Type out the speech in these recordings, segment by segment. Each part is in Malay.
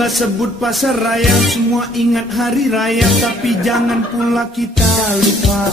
Bila sebut pasar raya semua ingat hari raya. Tapi jangan pula kita lupa.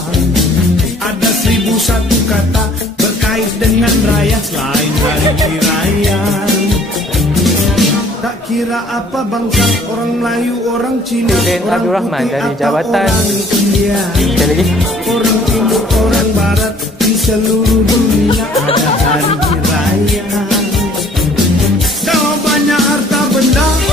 Ada seribu satu kata berkait dengan raya. Selain hari raya Tak kira apa bangsa. Orang Melayu, orang Cina Orang Abdul Rahman putih dari Jabatan- orang India. Sekali lagi. Orang timur, orang barat Di seluruh dunia ada hari raya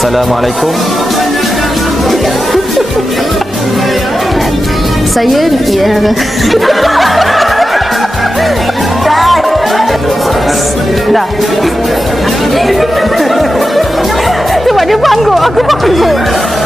Assalamualaikum. Saya ya. Dah. Sebab dia banggu, aku banggu.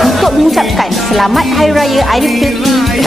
Untuk mengucapkan selamat Hari Raya Aidilfitri.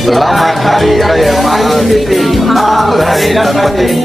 Selamat Hari Raya Maaf Fitri. Maaf Zahir dan Batin.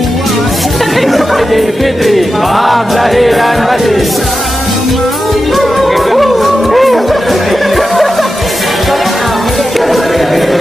Selamat Hari Raya Maaf Zahir dan Batin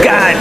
God